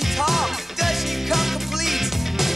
she talk? Does she come complete?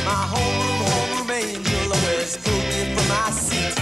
My homeroom, homeroom angel always pulled me from my seat.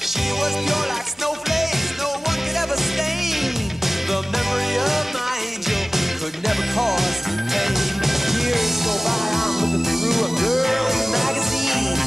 She was pure like snowflakes, no one could ever stain. The memory of my angel could never cause me pain. Years go by, I'm looking through a girl magazine.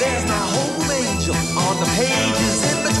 There's my homeroom angel on the pages in the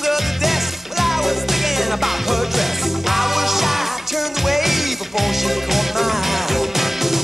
under the desk while I was thinking about her dress. I turned away before she caught my eye.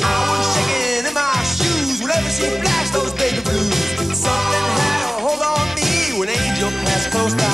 I was shaking in my shoes whenever she flashed those baby blues. Something had a hold on me when Angel passed close by.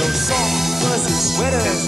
Those soft, fuzzy sweaters,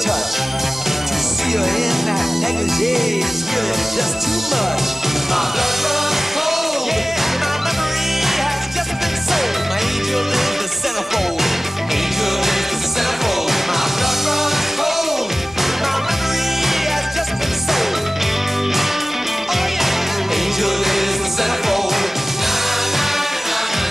touch. To see her in that negligee is really just too much. My blood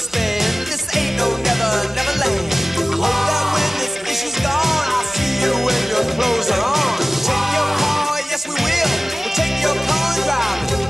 understand. This ain't no never, never land. Hope that when this issue's gone, I'll see you when your clothes are on. Take your car, yes we will. We'll take your car and drive it.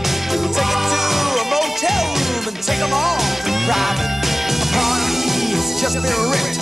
Take it to a motel room and take 'em all private. A part of me has just been ripped